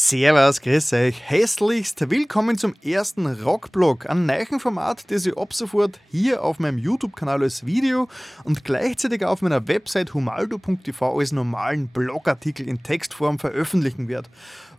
Servus, grüß euch, hässlichst willkommen zum ersten Rockblog, ein neuen Format, das ich ab sofort hier auf meinem YouTube-Kanal als Video und gleichzeitig auf meiner Website humaldo.tv als normalen Blogartikel in Textform veröffentlichen werde.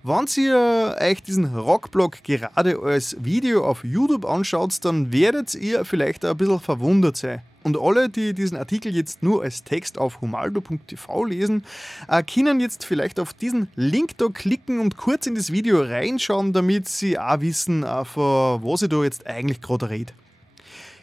Wenn ihr euch diesen Rockblog gerade als Video auf YouTube anschaut, dann werdet ihr vielleicht ein bisschen verwundert sein. Und alle, die diesen Artikel jetzt nur als Text auf humaldo.tv lesen, äh, können jetzt vielleicht auf diesen Link da klicken und kurz in das Video reinschauen, damit sie auch wissen, äh, von was ich da jetzt eigentlich gerade rede.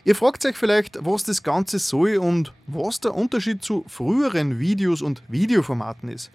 Ihr fragt euch vielleicht, was das Ganze soll und was der Unterschied zu früheren Videos und Videoformaten ist.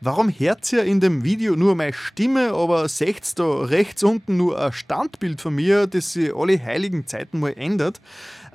Warum hört ihr in dem Video nur meine Stimme, aber seht da rechts unten nur ein Standbild von mir, das sich alle heiligen Zeiten mal ändert?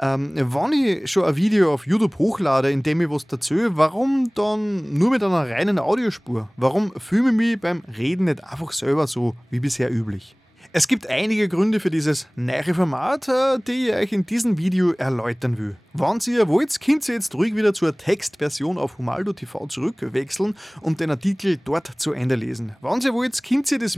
Ähm, wenn ich schon ein Video auf YouTube hochlade, in dem ich was dazu, warum dann nur mit einer reinen Audiospur? Warum filme ich mich beim Reden nicht einfach selber so wie bisher üblich? Es gibt einige Gründe für dieses neue Format, äh, die ich euch in diesem Video erläutern will. Wenn ihr wollt, könnt ihr jetzt ruhig wieder zur Textversion auf Humaldo TV zurückwechseln und den Artikel dort zu Ende lesen. Wenn ihr wollt, könnt ihr das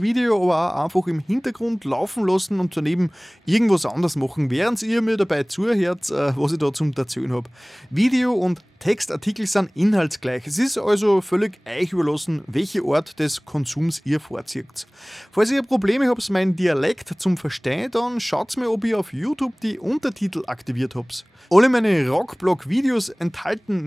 Video aber auch einfach im Hintergrund laufen lassen und daneben irgendwas anderes machen, während ihr mir dabei zuhört, äh, was ich da zum Erzählen habe. Video und Textartikel sind inhaltsgleich. Es ist also völlig euch überlassen, welche Art des Konsums ihr vorzieht. Falls ihr Probleme habt, meinen Dialekt zum Verstehen, dann schaut mir, ob ihr auf YouTube die Untertitel aktiviert habt. Alle meine Rockblog-Videos enthalten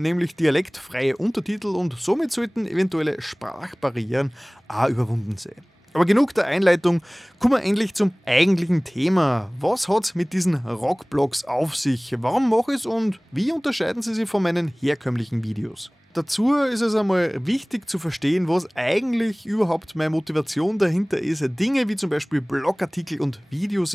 nämlich dialektfreie Untertitel und somit sollten eventuelle Sprachbarrieren auch überwunden sein. Aber genug der Einleitung, kommen wir endlich zum eigentlichen Thema. Was hat es mit diesen Rockblogs auf sich? Warum mache ich es und wie unterscheiden sie sich von meinen herkömmlichen Videos? Dazu ist es einmal wichtig zu verstehen, was eigentlich überhaupt meine Motivation dahinter ist, Dinge wie zum Beispiel Blogartikel und Videos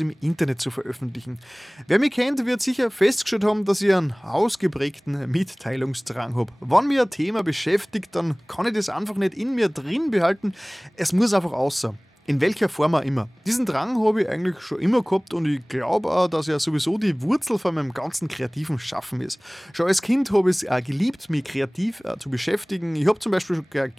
im Internet zu veröffentlichen. Wer mich kennt, wird sicher festgestellt haben, dass ich einen ausgeprägten Mitteilungsdrang habe. Wenn mir ein Thema beschäftigt, dann kann ich das einfach nicht in mir drin behalten. Es muss einfach außer in welcher Form auch immer. Diesen Drang habe ich eigentlich schon immer gehabt und ich glaube auch, dass er sowieso die Wurzel von meinem ganzen kreativen Schaffen ist. Schon als Kind habe ich es auch geliebt, mich kreativ äh, zu beschäftigen. Ich habe zum Beispiel schon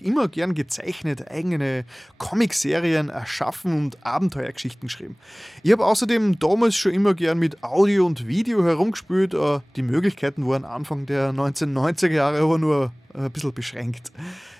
immer gern gezeichnet, eigene Comicserien erschaffen und Abenteuergeschichten geschrieben. Ich habe außerdem damals schon immer gern mit Audio und Video herumgespielt. Äh, die Möglichkeiten waren Anfang der 1990er Jahre aber nur ein bisschen beschränkt.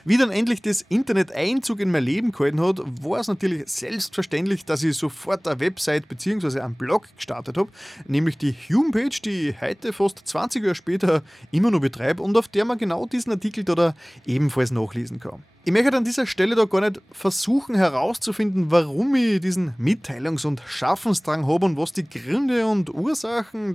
Wie dann endlich das Internet Einzug in mein Leben gehalten hat, war es natürlich selbstverständlich, dass ich sofort eine Website bzw. einen Blog gestartet habe, nämlich die Homepage, die ich heute fast 20 Jahre später immer noch betreibe und auf der man genau diesen Artikel da ebenfalls nachlesen kann. Ich möchte an dieser Stelle da gar nicht versuchen herauszufinden, warum ich diesen Mitteilungs- und Schaffensdrang habe und was die Gründe und Ursachen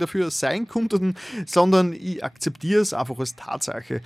dafür sein könnten, sondern ich akzeptiere es einfach als Tatsache.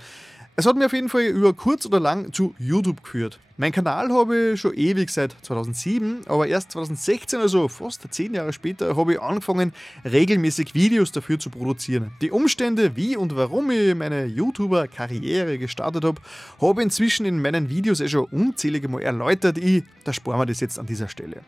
Es hat mir auf jeden Fall über kurz oder lang zu YouTube geführt. Mein Kanal habe ich schon ewig seit 2007, aber erst 2016, also fast zehn Jahre später, habe ich angefangen, regelmäßig Videos dafür zu produzieren. Die Umstände, wie und warum ich meine YouTuber-Karriere gestartet habe, habe ich inzwischen in meinen Videos eh schon unzählige Mal erläutert. Ich, da sparen wir das jetzt an dieser Stelle.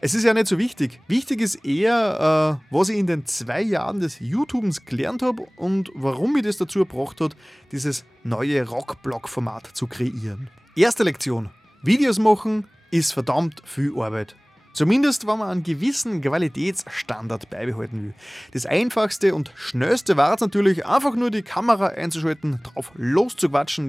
Es ist ja nicht so wichtig. Wichtig ist eher, äh, was ich in den zwei Jahren des YouTubens gelernt habe und warum mich das dazu gebracht hat, dieses neue Rockblog-Format zu kreieren. Erste Lektion. Videos machen ist verdammt viel Arbeit. Zumindest, wenn man einen gewissen Qualitätsstandard beibehalten will. Das einfachste und schnellste war es natürlich, einfach nur die Kamera einzuschalten, drauf loszuquatschen,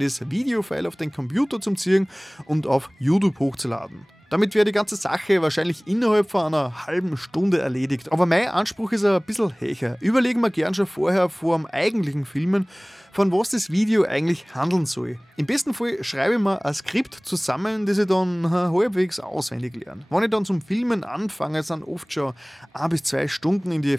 das Videofile auf den Computer zu ziehen und auf YouTube hochzuladen. Damit wäre die ganze Sache wahrscheinlich innerhalb von einer halben Stunde erledigt. Aber mein Anspruch ist ein bisschen höher. Überlegen wir gern schon vorher vor dem eigentlichen Filmen, von was das Video eigentlich handeln soll. Im besten Fall schreibe ich mir ein Skript zusammen, das ich dann halbwegs auswendig lerne. Wenn ich dann zum Filmen anfange, sind oft schon ein bis zwei Stunden in die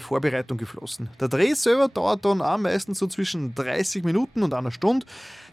Vorbereitung geflossen. Der Dreh selber dauert dann auch meistens so zwischen 30 Minuten und einer Stunde.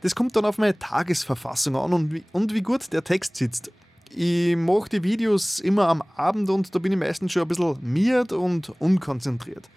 Das kommt dann auf meine Tagesverfassung an und wie, und wie gut der Text sitzt. Ich mache die Videos immer am Abend und da bin ich meistens schon ein bisschen miert und unkonzentriert.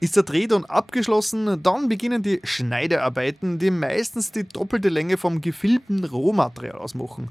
Ist der Dreh dann abgeschlossen, dann beginnen die Schneidearbeiten, die meistens die doppelte Länge vom gefilmten Rohmaterial ausmachen.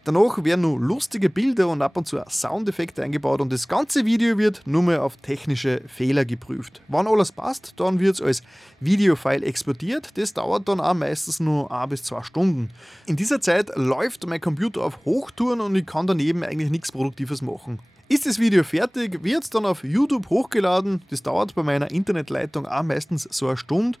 Danach werden nur lustige Bilder und ab und zu Soundeffekte eingebaut und das ganze Video wird nur mehr auf technische Fehler geprüft. Wenn alles passt, dann wird es als Videofile exportiert. Das dauert dann auch meistens nur ein bis zwei Stunden. In dieser Zeit läuft mein Computer auf Hochtouren und ich kann daneben eigentlich nichts Produktives machen. Ist das Video fertig, wird es dann auf YouTube hochgeladen. Das dauert bei meiner Internetleitung auch meistens so eine Stunde.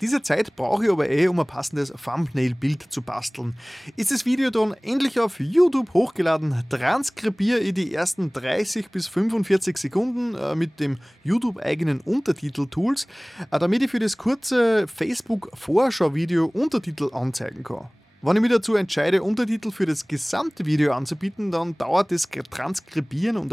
Diese Zeit brauche ich aber eh, um ein passendes Thumbnail-Bild zu basteln. Ist das Video dann endlich auf YouTube hochgeladen, transkribiere ich die ersten 30 bis 45 Sekunden äh, mit dem YouTube-eigenen Untertitel-Tools, äh, damit ich für das kurze Facebook-Vorschau-Video Untertitel anzeigen kann. Wenn ich mich dazu entscheide, Untertitel für das gesamte Video anzubieten, dann dauert das Transkribieren und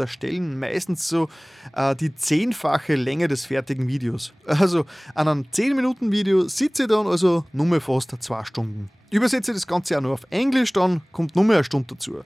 Erstellen meistens so äh, die zehnfache Länge des fertigen Videos. Also an einem 10-Minuten-Video sitze ich dann also nur fast zwei Stunden. Übersetze das Ganze auch nur auf Englisch, dann kommt nur mehr eine Stunde dazu.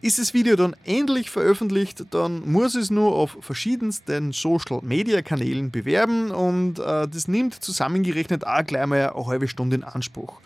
Ist das Video dann endlich veröffentlicht, dann muss es nur auf verschiedensten Social Media Kanälen bewerben und äh, das nimmt zusammengerechnet auch gleich mal eine halbe Stunde in Anspruch.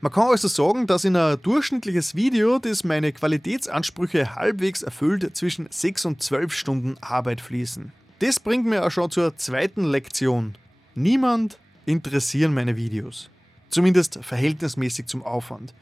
Man kann also sagen, dass in ein durchschnittliches Video, das meine Qualitätsansprüche halbwegs erfüllt, zwischen 6 und 12 Stunden Arbeit fließen. Das bringt mir auch schon zur zweiten Lektion. Niemand interessieren meine Videos. Zumindest verhältnismäßig zum Aufwand.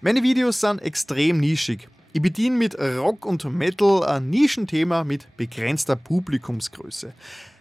Meine Videos sind extrem nischig. Ich bediene mit Rock und Metal ein Nischenthema mit begrenzter Publikumsgröße.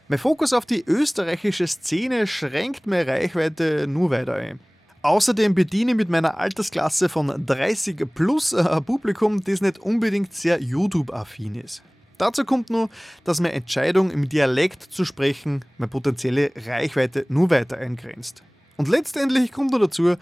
Mein Fokus auf die österreichische Szene schränkt meine Reichweite nur weiter ein. Außerdem bediene ich mit meiner Altersklasse von 30 plus ein äh, Publikum, das nicht unbedingt sehr YouTube-affin ist. Dazu kommt nur, dass meine Entscheidung, im Dialekt zu sprechen, meine potenzielle Reichweite nur weiter eingrenzt. Und letztendlich kommt noch dazu,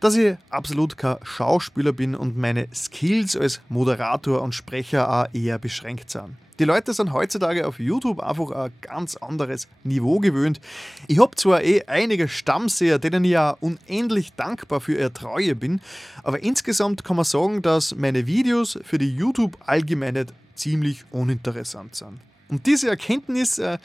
dass ich absolut kein Schauspieler bin und meine Skills als Moderator und Sprecher auch eher beschränkt sind. Die Leute sind heutzutage auf YouTube einfach ein ganz anderes Niveau gewöhnt. Ich habe zwar eh einige Stammseher, denen ich ja unendlich dankbar für ihre Treue bin, aber insgesamt kann man sagen, dass meine Videos für die YouTube-Allgemeinheit ziemlich uninteressant sind. Und diese Erkenntnis äh,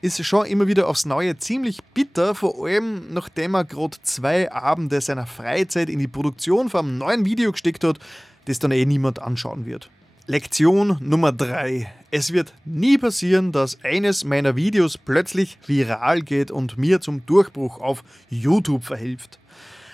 ist schon immer wieder aufs Neue ziemlich bitter, vor allem nachdem er gerade zwei Abende seiner Freizeit in die Produktion von einem neuen Video gesteckt hat, das dann eh niemand anschauen wird. Lektion Nummer 3. Es wird nie passieren, dass eines meiner Videos plötzlich viral geht und mir zum Durchbruch auf YouTube verhilft.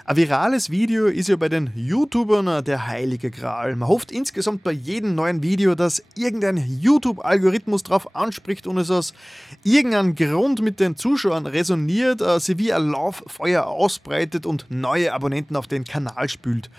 Ein virales Video ist ja bei den YouTubern der heilige Gral. Man hofft insgesamt bei jedem neuen Video, dass irgendein YouTube-Algorithmus drauf anspricht und es aus irgendeinem Grund mit den Zuschauern resoniert, äh, sie wie ein Lauffeuer ausbreitet und neue Abonnenten auf den Kanal spült.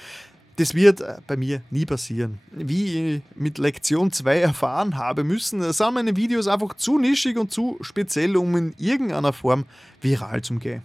Das wird äh, bei mir nie passieren. Wie ich mit Lektion 2 erfahren habe müssen, sind meine Videos einfach zu nischig und zu speziell, um in irgendeiner Form viral zu gehen.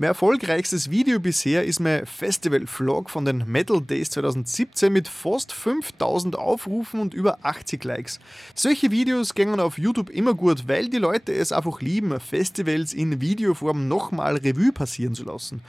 Mein erfolgreichstes Video bisher ist mein Festival-Vlog von den Metal Days 2017 mit fast 5000 Aufrufen und über 80 Likes. Solche Videos gingen auf YouTube immer gut, weil die Leute es einfach lieben, Festivals in Videoform nochmal Revue passieren zu lassen.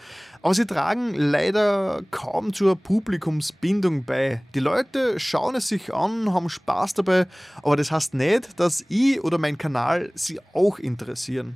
Aber sie tragen leider kaum zur Publikumsbindung bei. Die Leute schauen es sich an, haben Spaß dabei, aber das heißt nicht, dass ich oder mein Kanal sie auch interessieren.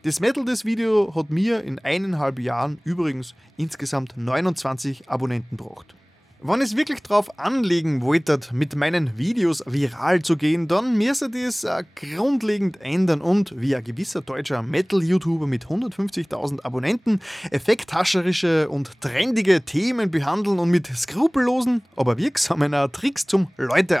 Das Metal des Video hat mir in eineinhalb Jahren übrigens insgesamt 29 Abonnenten gebracht. Wenn es wirklich darauf anlegen wolltet, mit meinen Videos viral zu gehen, dann müsste das äh, grundlegend ändern und wie ein gewisser deutscher Metal-YouTuber mit 150.000 Abonnenten effekthascherische und trendige Themen behandeln und mit skrupellosen, aber wirksamen äh, Tricks zum Leute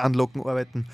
anlocken arbeiten.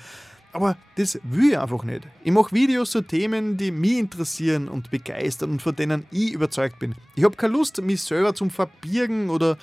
Aber das will ich einfach nicht. Ich mache Videos zu Themen, die mich interessieren und begeistern und von denen ich überzeugt bin. Ich habe keine Lust, mich selber zum Verbirgen oder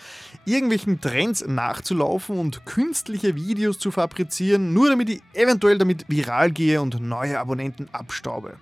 irgendwelchen Trends nachzulaufen und künstliche Videos zu fabrizieren, nur damit ich eventuell damit viral gehe und neue Abonnenten abstaube.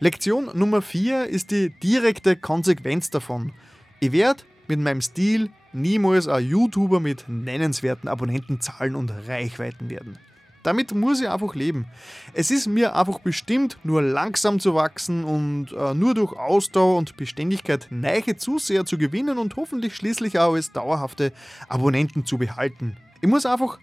Lektion Nummer 4 ist die direkte Konsequenz davon. Ich werde mit meinem Stil niemals ein YouTuber mit nennenswerten Abonnentenzahlen und Reichweiten werden. Damit muss ich einfach leben. Es ist mir einfach bestimmt, nur langsam zu wachsen und äh, nur durch Ausdauer und Beständigkeit neue Zuseher zu gewinnen und hoffentlich schließlich auch als dauerhafte Abonnenten zu behalten. Ich muss einfach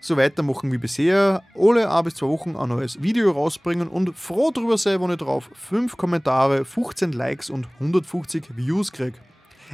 so weitermachen wie bisher, alle ein bis zwei Wochen ein neues Video rausbringen und froh darüber sein, wenn ich drauf 5 Kommentare, 15 Likes und 150 Views kriege.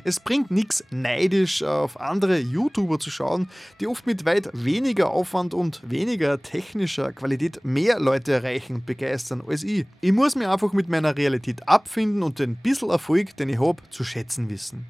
Es bringt nichts, neidisch auf andere YouTuber zu schauen, die oft mit weit weniger Aufwand und weniger technischer Qualität mehr Leute erreichen und begeistern als ich. Ich muss mir einfach mit meiner Realität abfinden und den bisschen Erfolg, den ich habe, zu schätzen wissen.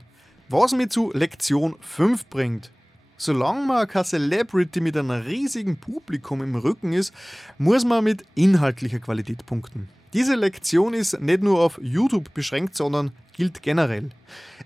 Was mich zu Lektion 5 bringt. Solange man kein Celebrity mit einem riesigen Publikum im Rücken ist, muss man mit inhaltlicher Qualität punkten. Diese Lektion ist nicht nur auf YouTube beschränkt, sondern gilt generell.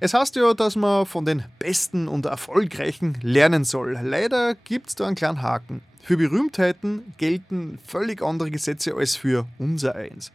Es heißt ja, dass man von den Besten und Erfolgreichen lernen soll. Leider gibt es da einen kleinen Haken. Für Berühmtheiten gelten völlig andere Gesetze als für unser eins.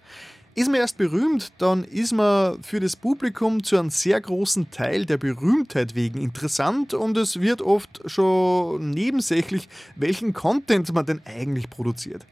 Ist man erst berühmt, dann ist man für das Publikum zu einem sehr großen Teil der Berühmtheit wegen interessant und es wird oft schon nebensächlich, welchen Content man denn eigentlich produziert.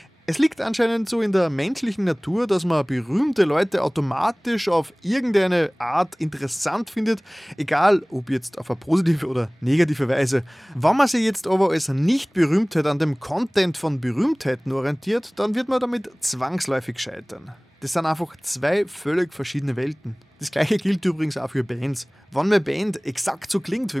Es liegt anscheinend so in der menschlichen Natur, dass man berühmte Leute automatisch auf irgendeine Art interessant findet, egal ob jetzt auf eine positive oder negative Weise. Wenn man sich jetzt aber als Nicht-Berühmtheit an dem Content von Berühmtheiten orientiert, dann wird man damit zwangsläufig scheitern. Das sind einfach zwei völlig verschiedene Welten. Das gleiche gilt übrigens auch für Bands. Wenn eine Band exakt so klingt wie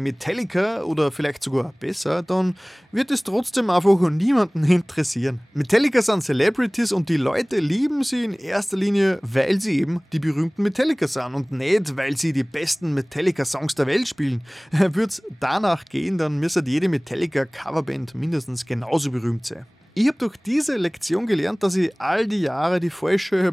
Metallica oder vielleicht sogar besser, dann wird es trotzdem einfach niemanden interessieren. Metallica sind Celebrities und die Leute lieben sie in erster Linie, weil sie eben die berühmten Metallica sind und nicht, weil sie die besten Metallica-Songs der Welt spielen. Würde es danach gehen, dann müsste jede Metallica-Coverband mindestens genauso berühmt sein. Ich habe durch diese Lektion gelernt, dass ich all die Jahre die falsche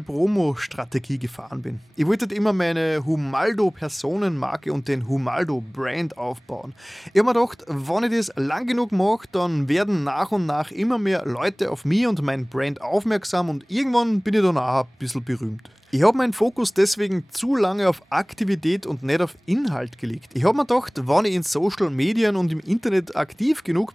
Promo-Strategie gefahren bin. Ich wollte immer meine Humaldo-Personenmarke und den Humaldo-Brand aufbauen. Ich habe mir gedacht, wenn ich das lang genug mache, dann werden nach und nach immer mehr Leute auf mich und mein Brand aufmerksam und irgendwann bin ich dann auch ein bisschen berühmt. Ich habe meinen Fokus deswegen zu lange auf Aktivität und nicht auf Inhalt gelegt. Ich habe mir gedacht, wenn ich in Social Medien und im Internet aktiv genug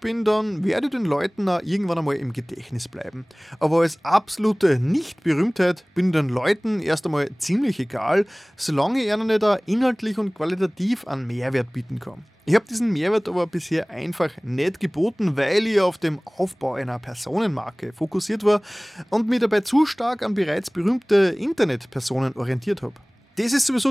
bin, dann werde ich den Leuten auch irgendwann einmal im Gedächtnis bleiben. Aber als absolute Nicht-Berühmtheit bin ich den Leuten erst einmal ziemlich egal, solange ich ihnen nicht inhaltlich und qualitativ einen Mehrwert bieten kann. Ich habe diesen Mehrwert aber bisher einfach nicht geboten, weil ich auf dem Aufbau einer Personenmarke fokussiert war und mich dabei zu stark an bereits berühmte Internetpersonen orientiert habe. Das ist sowieso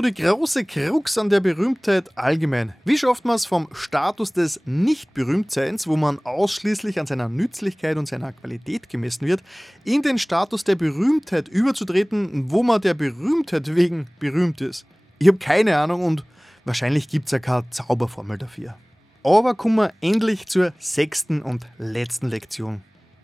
die große Krux an der Berühmtheit allgemein. Wie schafft man es vom Status des Nicht-Berühmtseins, wo man ausschließlich an seiner Nützlichkeit und seiner Qualität gemessen wird, in den Status der Berühmtheit überzutreten, wo man der Berühmtheit wegen berühmt ist? Ich habe keine Ahnung und Wahrscheinlich gibt es ja keine Zauberformel dafür. Aber kommen wir endlich zur sechsten und letzten Lektion.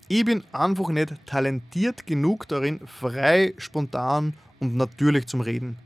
Ich bin einfach nicht talentiert genug darin, frei, spontan und natürlich zum Reden.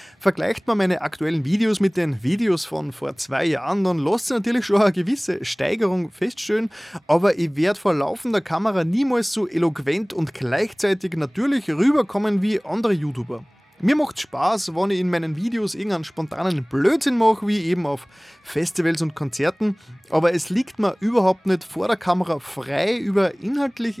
Vergleicht man meine aktuellen Videos mit den Videos von vor zwei Jahren, dann lässt sich natürlich schon eine gewisse Steigerung feststellen, aber ich werde vor laufender Kamera niemals so eloquent und gleichzeitig natürlich rüberkommen wie andere YouTuber. Mir macht Spaß, wenn ich in meinen Videos irgendeinen spontanen Blödsinn mache, wie eben auf Festivals und Konzerten, aber es liegt mir überhaupt nicht vor der Kamera frei, über inhaltlich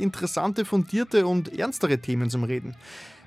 interessante, fundierte und ernstere Themen zu reden.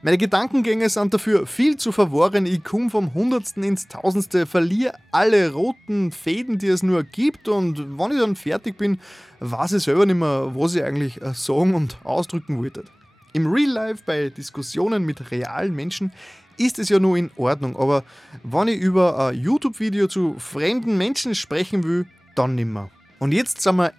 Meine Gedankengänge sind dafür viel zu verworren. Ich komme vom Hundertsten ins Tausendste, verliere alle roten Fäden, die es nur gibt, und wenn ich dann fertig bin, weiß ich selber nicht mehr, was ich eigentlich sagen und ausdrücken wollte. Im Real Life bei Diskussionen mit realen Menschen ist es ja nur in Ordnung, aber wenn ich über ein YouTube-Video zu fremden Menschen sprechen will, dann nimmer. Und jetzt sind wir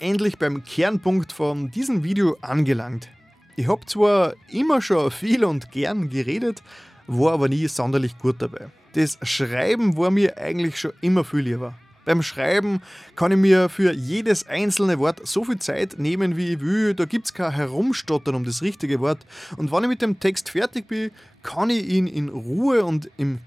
endlich beim Kernpunkt von diesem Video angelangt. Ich habe zwar immer schon viel und gern geredet, war aber nie sonderlich gut dabei. Das Schreiben war mir eigentlich schon immer viel lieber. Beim Schreiben kann ich mir für jedes einzelne Wort so viel Zeit nehmen, wie ich will. Da gibt es kein Herumstottern um das richtige Wort. Und wenn ich mit dem Text fertig bin, kann ich ihn in Ruhe und im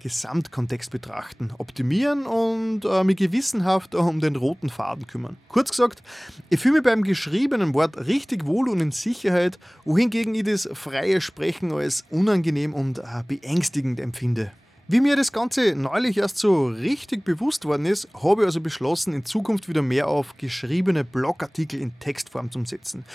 Gesamtkontext betrachten, optimieren und äh, mich gewissenhaft um den roten Faden kümmern. Kurz gesagt, ich fühle mich beim geschriebenen Wort richtig wohl und in Sicherheit, wohingegen ich das freie Sprechen als unangenehm und äh, beängstigend empfinde. Wie mir das Ganze neulich erst so richtig bewusst worden ist, habe ich also beschlossen, in Zukunft wieder mehr auf geschriebene Blogartikel in Textform zu setzen.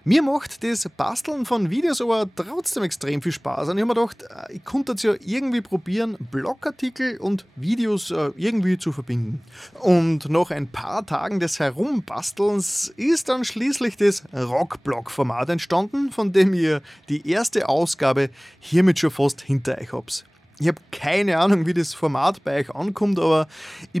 Mir macht das Basteln von Videos aber trotzdem extrem viel Spaß. Und ich habe mir gedacht, äh, ich könnte jetzt ja irgendwie probieren, Blogartikel und Videos äh, irgendwie zu verbinden. Und nach ein paar Tagen des Herumbastelns ist dann schließlich das Rockblog-Format entstanden, von dem ihr die erste Ausgabe hiermit schon fast hinter euch habt. Ich habe keine Ahnung, wie das Format bei euch ankommt, aber ich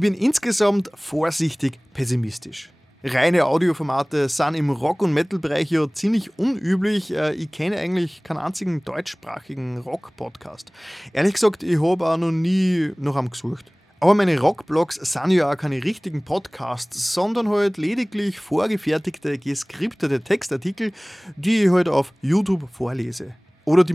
bin insgesamt vorsichtig pessimistisch reine Audioformate sind im Rock- und Metal-Bereich ja ziemlich unüblich. Äh, ich kenne eigentlich keinen einzigen deutschsprachigen Rock-Podcast. Ehrlich gesagt, ich habe auch noch nie nach einem gesucht. Aber meine Rockblogs sind ja auch keine richtigen Podcasts, sondern halt lediglich vorgefertigte, geskriptete Textartikel, die ich halt auf YouTube vorlese. Oder die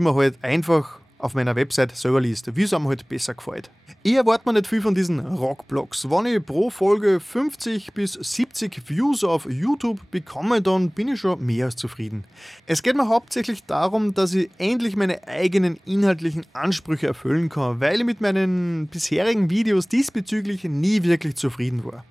man halt einfach auf meiner Website selber liest, wie es einem halt besser gefällt. Ich erwarte mir nicht viel von diesen Rockblogs. Wenn ich pro Folge 50 bis 70 Views auf YouTube bekomme, dann bin ich schon mehr als zufrieden. Es geht mir hauptsächlich darum, dass ich endlich meine eigenen inhaltlichen Ansprüche erfüllen kann, weil ich mit meinen bisherigen Videos diesbezüglich nie wirklich zufrieden war.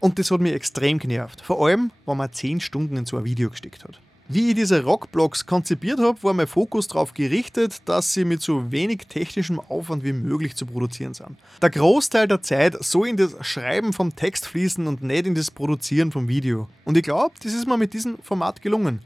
Und das hat mich extrem genervt. Vor allem, wenn man 10 Stunden in so ein Video gesteckt hat. Wie ich diese Rockblocks konzipiert habe, war mein Fokus darauf gerichtet, dass sie mit so wenig technischem Aufwand wie möglich zu produzieren sind. Der Großteil der Zeit soll in das Schreiben vom Text fließen und nicht in das Produzieren vom Video. Und ich glaube, das ist mir mit diesem Format gelungen.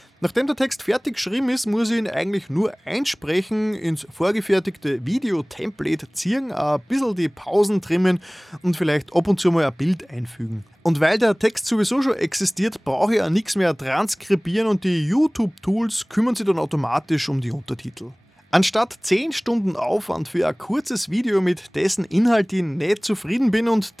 Nachdem der Text fertig geschrieben ist, muss ich ihn eigentlich nur einsprechen, ins vorgefertigte Video-Template ziehen, ein bisschen die Pausen trimmen und vielleicht ab und zu mal ein Bild einfügen. Und weil der Text sowieso schon existiert, brauche ich auch nichts mehr transkribieren und die YouTube-Tools kümmern sich dann automatisch um die Untertitel. Anstatt 10 Stunden Aufwand für ein kurzes Video, mit dessen Inhalt ich nicht zufrieden bin und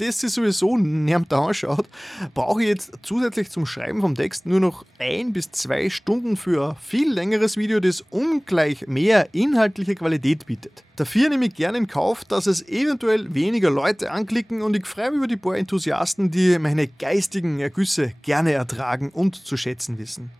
das sich sowieso niemand anschaut, brauche ich jetzt zusätzlich zum Schreiben vom Text nur noch ein bis zwei Stunden für ein viel längeres Video, das ungleich mehr inhaltliche Qualität bietet. Dafür nehme ich gerne in Kauf, dass es eventuell weniger Leute anklicken und ich freue mich über die paar Enthusiasten, die meine geistigen Ergüsse gerne ertragen und zu schätzen wissen.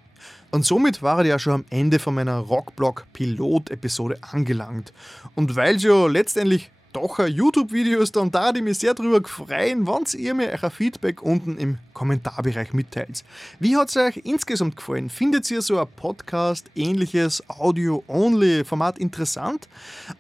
Und somit war ich ja schon am Ende von meiner Rockblock-Pilot-Episode angelangt. Und weil es ja letztendlich doch ein YouTube-Video ist, dann da ich mich sehr darüber freuen, wenn ihr mir euer Feedback unten im Kommentarbereich mitteilt. Wie hat es euch insgesamt gefallen? Findet ihr so ein Podcast-ähnliches Audio-Only-Format interessant?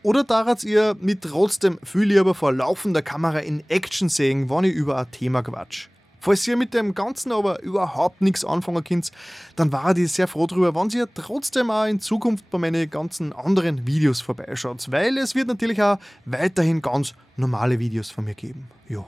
Oder darat ihr mit trotzdem viel lieber vor laufender Kamera in Action sehen, wenn ich über ein Thema quatsch? Falls ihr mit dem Ganzen aber überhaupt nichts anfangen könnt, dann war ich sehr froh darüber, wenn ihr trotzdem auch in Zukunft bei meinen ganzen anderen Videos vorbeischaut, weil es wird natürlich auch weiterhin ganz normale Videos von mir geben. Ja.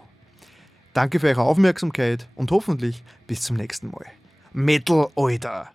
Danke für eure Aufmerksamkeit und hoffentlich bis zum nächsten Mal. Metal, Alter!